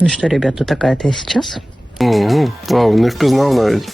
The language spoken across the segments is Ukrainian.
Ну что, ребята, такая-то я сейчас. Угу. А, не впізнав навіть.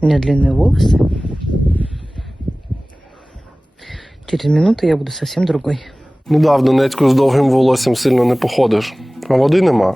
У меня длинные волосы. Через минуту я буду совсем другой. Ну да, в Донецьку з довгим волоссям сильно не походиш. А води нема.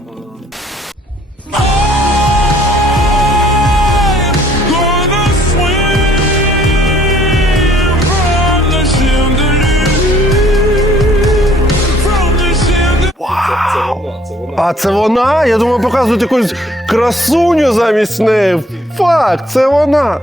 А це вона? Я думаю, показують якусь красуню замість неї. Фак, це вона.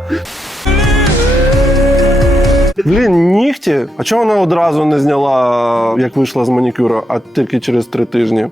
Блін, нігті. А чого вона одразу не зняла, як вийшла з манікюра, а тільки через три тижні?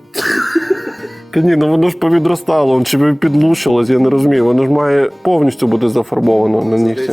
Ні, ну воно ж повідростало, чи підлущилось, я не розумію. Воно ж має повністю бути зафарбовано на нігті.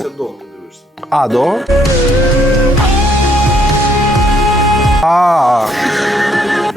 А, до?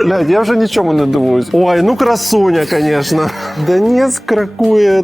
Блядь, я вже нічому не дивуюсь. Ой, ну красуня, звісно. Донецьк кракує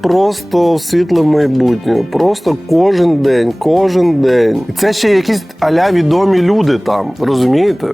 просто в світле майбутнє. Просто кожен день, кожен день. І це ще якісь аля відомі люди там, розумієте?